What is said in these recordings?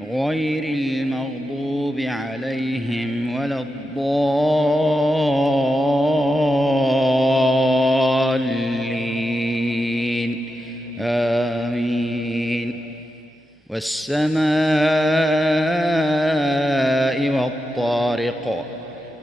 غير المغضوب عليهم ولا الضالين. آمين. والسماء والطارق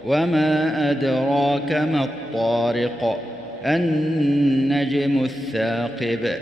وما أدراك ما الطارق النجم الثاقب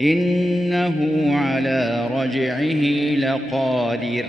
إنه على رجعه لقادر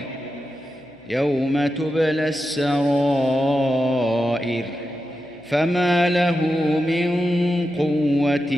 يوم تبلى السرائر فما له من قوة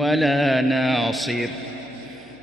ولا ناصر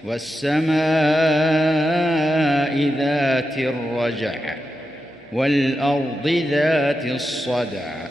والسماء ذات الرجع والأرض ذات الصدع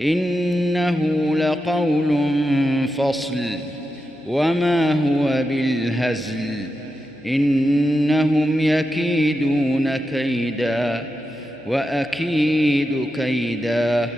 إنه لقول فصل وما هو بالهزل. إنهم يكيدون كيدا وأكيد كيدا.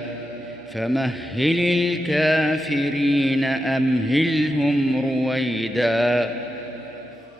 فمهل الكافرين أمهلهم رويدا.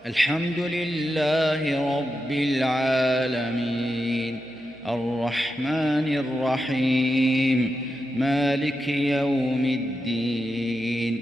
الحمد لله رب العالمين. الرحمن الرحيم. مالك يوم الدين.